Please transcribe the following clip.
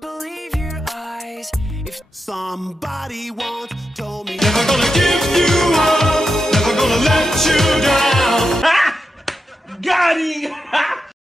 believe your eyes. If somebody once told me never gonna give you up. Never gonna let you down. Ah! got him